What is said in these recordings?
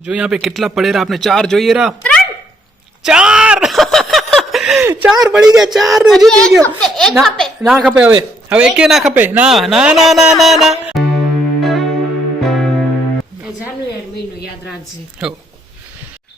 જો यहाँ पे કેટલા પડેરા આપને ચાર જોઈએ રા ચાર ચાર પડી ગયા ચાર નો જીતી એક ગયો ખપે, એક ના- ખપે. ના ખપે હવે હવે એકે ના ખપે ના ના ના ના ના ના જાન્યુઆરી મહિનો યાદ રાખજે હો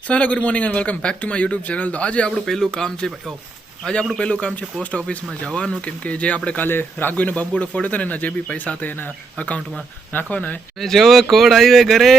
so hello good morning and welcome back to my YouTube channel તો આજે આપણું પહેલું કામ છે ભાઈ ઓ આજે આપણું પહેલું કામ છે પોસ્ટ ઓફિસમાં જવાનું કેમ કે જે આપણે કાલે રાઘવીને બંબુડો ફોડ્યો હતો ને એના જે બી પૈસા હતા એના અકાઉન્ટમાં નાખવાના હોય જો કોડ આવ્યો હે ઘરે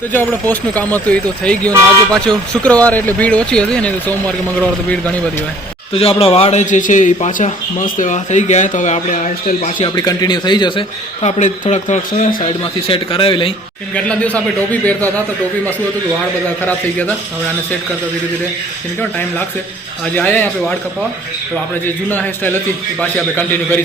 તો જો આપણે પોસ્ટનું કામ હતું, એ તો થઈ ગયું ને આજે પાછું શુક્રવાર એટલે ભીડ ઓછી હતી ને સોમવાર કે મંગળવાર તો ભીડ ઘણી બધી હોય. તો જો આપણા વાળ જે છે એ પાછા મસ્ત એવા થઈ ગયા તો હવે આપણે આ હેરસ્ટાઈલ પાછી આપણી કન્ટિન્યુ થઈ જશે. તો આપણે થોડાક થોડાક સાઈડમાંથી સેટ કરાવી લઈ. કેમ કેટલા દિવસ આપણે ટોપી પહેરતા હતા, તો ટોપીમાં શું હતું કે વાળ બધા ખરાબ થઈ ગયા હતા. હવે આને સેટ કરતા ધીરે ધીરે, કેમ કે ટાઈમ લાગશે. આજે આવ્યા આપણે વાળ કપાવવા. તો આપણે જે જૂના હેરસ્ટાઈલ હતી, એ પાછી આપણે કન્ટિન્યુ કરી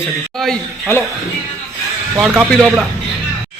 શકીએ. હાલો. વાળ કાપી દો આપણા.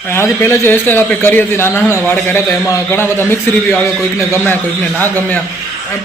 આનાથી પહેલાં જે હેરસ્ટાઈલ આપણે કરી હતી નાના નાના વાળ કર્યા હતા, એમાં ઘણા બધા મિક્સ રિવ્યૂ આવે કોઈકને ગમ્યા, કોઈકને ના ગમ્યા.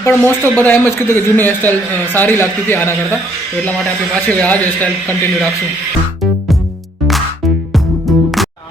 પણ મોસ્ટ ઓફ બધા એમ જ કીધું કે જૂની હેરસ્ટાઈલ સારી લાગતી હતી આના કરતાં. તો એટલા માટે આપણે પાછી આ જ હેરસ્ટાઈલ કન્ટિન્યુ રાખશું.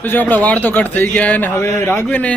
તો જો આપણા વાળ તો કટ થઈ ગયા અને હવે રાઘવીને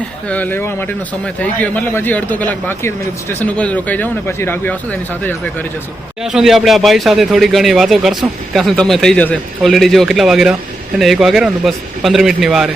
લેવા માટેનો સમય થઈ ગયો. મતલબ હજી અડધો કલાક બાકી મેં સ્ટેશન ઉપર જ રોકાઈ જાઉં ને પછી રાઘવી આવશે એની સાથે જ આપણે ઘરે જશું. ત્યાં સુધી આપણે આ ભાઈ સાથે થોડી ઘણી વાતો કરશું. ત્યાં સુધી તમે થઈ જશે. ઓલરેડી જો કેટલા વાગે રહ્યા? એને એક વાગે રહ્યો ને બસ પંદર મિનિટની વાર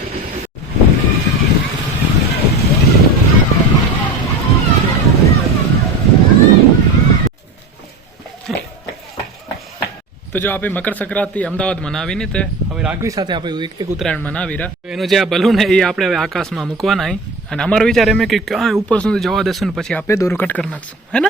તો જો આપણે મકર સંક્રાંતિ અમદાવાદ મનાવીને તે હવે રાખવી સાથે આપણે એક- ઉત્તરાયણ મનાવી રહ્યા. એનું જે આ બલૂન એ આપણે હવે આકાશમાં મૂકવાના. અને અમારો વિચાર એમ કે ક્યાં ઉપર સુધી જવા દેશું ને પછી આપણે દોરો કટ કરી નાખશું. હે ને?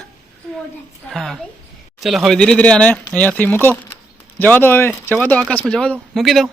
હા. ચલો હવે ધીરે ધીરે આને અહીંયાથી મૂકો. જવા દો હવે. જવા દો આકાશમાં જવા દો. મૂકી દો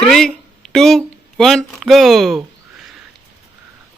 થ્રી ટુ વન ગો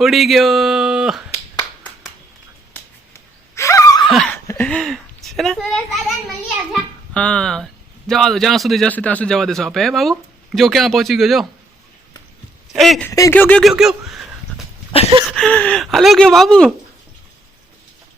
ઉડી ગયો. છે ને? હા, જવા દો, જ્યાં સુધી જશે ત્યાં સુધી જવા દેશો આપે બાબુ? જો ક્યાં પહોંચી ગયો, જો. એ એ, કયો કયો કયો કયો? હાલો, કયો, બાબુ?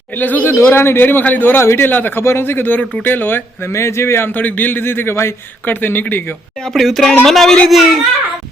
એટલે શું થયું દોરાની ડેરીમાં ખાલી દોરા વીટેલા હતા, ખબર નથી કે દોરો તૂટેલો હોય. અને મેં જેવી આમ થોડીક ડીલ લીધી હતી કે ભાઈ કટતે નીકળી ગયો. આપણી ઉત્તરાયણ મનાવી લીધી.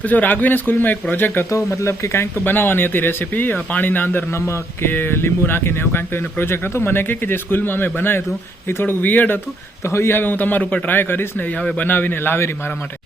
તો જો રાઘવીને સ્કૂલમાં એક પ્રોજેક્ટ હતો મતલબ કે કાંઈક તો બનાવવાની હતી રેસીપી પાણીના અંદર નમક કે લીંબુ નાખીને એવું કાંઈક તો એને પ્રોજેક્ટ હતો. મને કે જે સ્કૂલમાં અમે બનાવ્યું હતું એ થોડુંક વિયર્ડ હતું. તો એ હવે હું તમારા ઉપર ટ્રાય કરીશ ને એ હવે બનાવીને લાવેરી મારા માટે.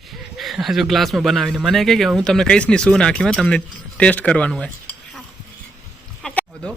જો ગ્લાસમાં બનાવીને. મને કહે કે હું તમને કહીશ ને શું નાખી મેં તમને ટેસ્ટ કરવાનું હોય. બધો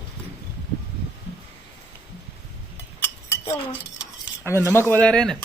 આમાં નમક વધારે ને?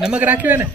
નમક રાખ્યું ને?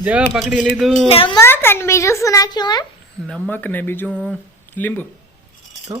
જો પકડી લીધું. નમક અને બીજું શું નાખ્યું એમ નમક ને બીજું લીંબુ. તો?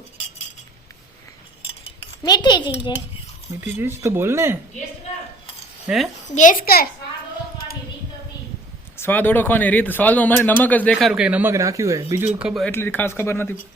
મીઠી ચીજ મીઠી ચીજ? તો બોલ ને. હે? ગેસ કર. સ્વાદ ઓળખવાની રીત. સ્વાદમાં મને નમક જ દેખાડું કે નમક નાખ્યું હોય. બીજું ખબર એટલી ખાસ ખબર નથી.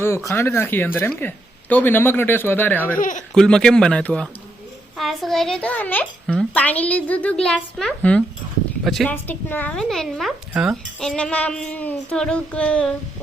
ઓ ખાંડ નાખી અંદર એમ કે? તો બી નમકનો ટેસ્ટ વધારે આવે. કુલમાં કેમ બનાવ્યું આ? આ શું કર્યું તો અમે પાણી લીધું હતું ગ્લાસમાં. પછી? પ્લાસ્ટિક નો આવે ને એમાં. હા. એનામાં થોડુંક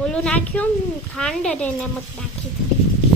ઓલું નાખ્યું ખાંડ અને નમક નાખી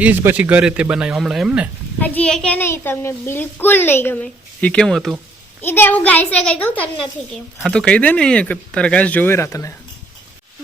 એ જ પછી ઘરે તે બનાવ્યું હમણાં એમ ને? હજી એ કે નહીં તમને બિલકુલ નહીં ગમે. એ કેમ હતું? ઈ તો હું ગાઈસે કહી દઉં તને નથી કેવું. હા તો કહી દે ને કે તારા ગાઈસ જોવે રાતને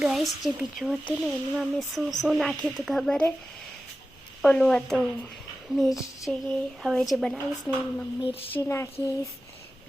ગાઈસ જે બીજું હતું ને એમાં મેં શું શું નાખ્યું હતું ખબર હે? ઓલું હતું મિરચી હવે જે બનાવીશ ને એમાં મિર્ચી નાખીશ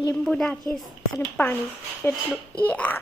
લીંબુ નાખીશ અને પાણી. એટલું. યા!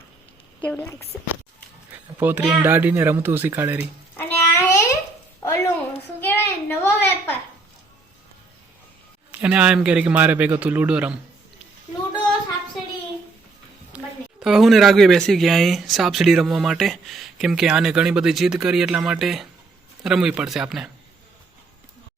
કેવું લાગશે? પોતરી દાડીને રમતું શીખાડે રી. અને આ હે ઓલું શું કહેવાય નવો વેપાર. અને આ એમ કહે કે મારે ભેગો તું લૂડો રમ. લૂડો સાપસીડી તો હવે હું ને રાઘવી બેસી ગયા અહીં સાપસીડી રમવા માટે. કેમ કે આને ઘણી બધી જીદ કરી એટલા માટે રમવી પડશે આપને.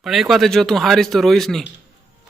પણ એક વાત જો તું હારીશ તો રોઈશ નહીં.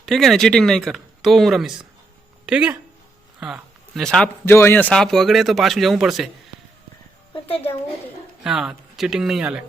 ઠીક હે ને? ચીટિંગ નહીં કર. તો હું રમીશ. ઠીક હે? હા. ને સાપ જો અહીંયા સાપ વગડે તો પાછું જવું પડશે. હું ચીટિંગ નહીં. હાલે.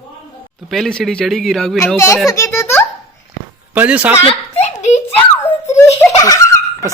તો પહેલી સીડી ચડી ગઈ રાઘવી નવ પડે પછી સાપ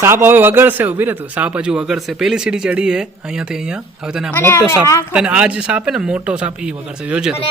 સાપ હવે વગડશે ઊભી રહે તું. સાપ હજુ વગડશે. પેલી સીડી ચડી હે અહીંયાથી અહીંયા. હવે તને આ મોટો સાપ તને આ જે સાપ હે ને મોટો સાપ એ વગડશે. જોજે તું.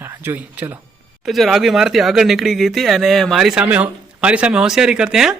હા જોઈ. ચલો. તો જો રાગવી મારાથી આગળ નીકળી ગઈ હતી અને મારી સામે મારી સામે હોશિયારી કરતી હે?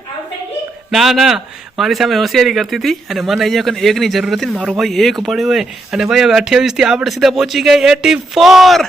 ના ના. મારી સામે હોશિયારી કરતી હતી અને મને અહીંયા કને એકની જરૂર હતી ને મારો ભાઈ એક પડ્યો હોય. અને ભાઈ હવે અઠ્યાવીસથી આપણે સીધા પહોંચી ગઈ એટી ફોર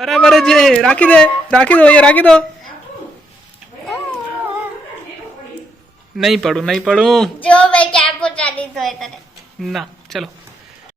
બરાબર જે છે. રાખી દે રાખી દો અહીંયા રાખી દો. નહીં પડું નહીં પડું. જો ભાઈ ક્યાં પહોંચાડી દો ના ચલો.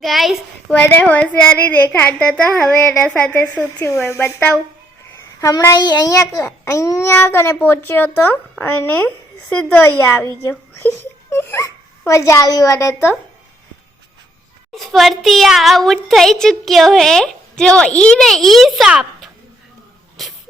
ગાઈસ મને હોશિયારી દેખાડતો તો હવે એના સાથે શું થયું હોય બતાવું. હમણાં એ અહીંયા અહીંયા કને પહોંચ્યો તો અને સીધો અહીંયા આવી ગયો. મજા આવી મને તો. ફરતી આઉટ થઈ ચૂક્યો હે. જો ઈ ને ઈ સાપ.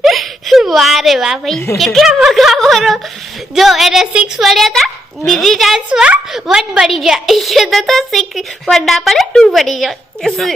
વારે વાહ ભાઈ, કેટલા મગા જો, એને સિક્સ પડ્યા હતા બીજી ચાન્સમાં વન બની ગયા એ તો સિક્સ વન ના પડે ટુ બની જાય.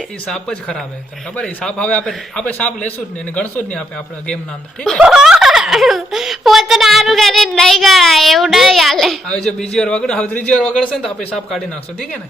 એ સાપ જ ખરાબ હે તને ખબર? એ સાપ હવે આપણે આપણે સાપ લેશું જ નહીં અને ગણશું જ નહીં આપણે આપણા ગેમના અંદર ઠીક પોતાનું ઘરે નહીં ગણાય એવું નહીં હાલે. હવે જો બીજી વાર વગડે હવે ત્રીજી વાર વગડશે ને તો આપણે સાપ કાઢી નાખશું ઠીક છે ને?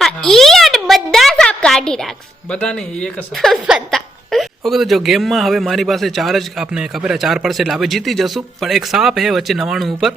હા ઈ અને બધા સાપ કાઢી નાખશું. બધા નહીં એક સાપ. બધા. ઓકે તો જો ગેમમાં હવે મારી પાસે ચાર જ આપણે ખબર ચાર પડશે એટલે આપણે જીતી જશું. પણ એક સાપ હે વચ્ચે નવાણું ઉપર.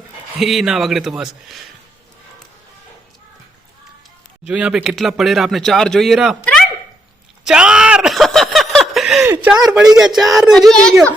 એ ના વગડે તો બસ. જો અહીંયા આપણે કેટલા પડે રહ્યા આપણે ચાર જોઈએ રહ્યા ચાર! ચાર પડી ગયા ચાર ને જીતી ગયો.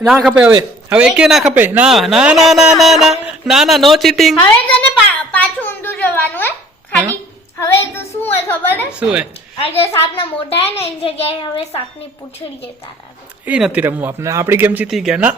ના ખપે. હવે. હવે એકે ના ખપે. ના ના ના ના ના ના ના ના નો ચીટિંગ હવે તને પાછું ઊંધું જવાનું હે ખાલી. હવે તો શું હે ખબર હે? શું હે? આ જે મોઢા હે ને, એની જગ્યાએ હવે સાપની પૂંછડી છે તારા. એ નથી રમવું આપણે. આપણી ગેમ જીતી ગયા ના.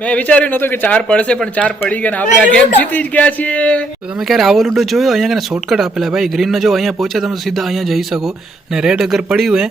મેં વિચાર્યું નતું કે ચાર પડશે, પણ ચાર પડી ગયા ને આપણે આ ગેમ જીતી જ ગયા છીએ. તો તમે ક્યારે આવો લૂડો જોયો? અહીંયા કને શોર્ટકટ આપેલા ભાઈ. ગ્રીન જો અહીંયા પહોંચે તમે સીધા અહીંયા જઈ શકો. અને રેડ અગર પડ્યું હોય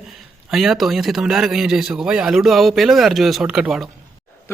અહીંયા તો અહીંયાથી તમે ડાયરેક્ટ અહીંયા જઈ શકો. ભાઈ, આ લૂડો આવો પહેલો યાર જોયો શોર્ટકટ વાળો.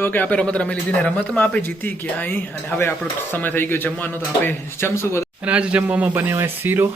તો કે આપણે રમત રમી લીધી ને રમતમાં આપણે જીતી ગયા અહીં. અને હવે આપણો સમય થઈ ગયો જમવાનો, તો આપણે જમશું અને આજે જમવામાં બન્યો હોય શીરો.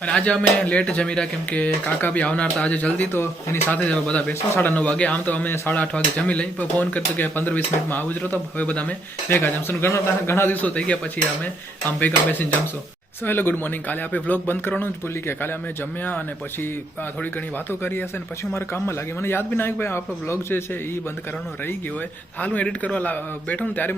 અને આજે અમે લેટ જમી રહ્યા, કેમ કે કાકા બી આવનાર હતા આજે જલ્દી, તો એની સાથે જ બધા બેસો સાડા નવ વાગે. આમ તો અમે સાડા આઠ વાગે જમી લઈ પણ ફોન કરતો કે પંદર વીસ મિનિટમાં આવું જ રહ્યો હવે બધા અમે ભેગા જમશું. ઘણા ઘણા દિવસો થઈ ગયા પછી અમે આમ ભેગા બેસીને જમશું. સો હેલો ગુડ મોર્નિંગ કાલે આપણે વ્લોગ બંધ કરવાનું જ ભૂલી ગયા. કાલે અમે જમ્યા અને પછી થોડી ઘણી વાતો કરી હશે અને પછી હું મારા કામમાં લાગી. મને યાદ બી ના ભાઈ આપણો વ્લોગ જે છે એ બંધ કરવાનો રહી ગયો હોય. હાલ હું એડિટ કરવા બેઠો ને ત્યારે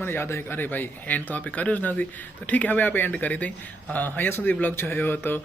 મને યાદ આવ્યું અરે ભાઈ એન્ડ તો આપણે કર્યું જ નથી. તો ઠીક, હવે આપણે એન્ડ કરી દઈ. અહીંયા સુધી વ્લોગ જોયો તો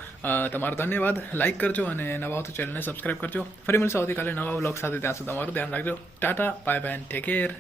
તમારો ધન્યવાદ. લાઇક કરજો અને નવા તો ચેનલને સબસ્ક્રાઈબ કરજો. ફરી મળશે આવતીકાલે નવા વ્લોગ સાથે. ત્યાં સુધી તમારું ધ્યાન રાખજો. Tata bye bye take care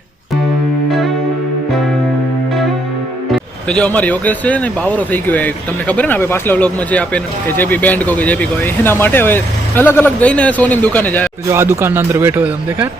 તો જો અમારે યોગેશ છે ને, બાવરો થઈ ગયો તમને ખબર ને, આપણે પાછલા વ્લોગમાં જે આપે કે જે બી બેન્ડ કહો કે જે બી કહો, એના માટે હવે અલગ અલગ જઈને સોની દુકાને જાય. જો આ દુકાનના અંદર બેઠો હોય તમને દેખાય?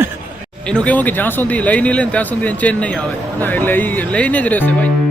એનું કેવું કે જ્યાં સુધી લઈ નહીં લે ત્યાં સુધી ચેન નહીં આવે. એટલે એ લઈને જ રહેશે ભાઈ.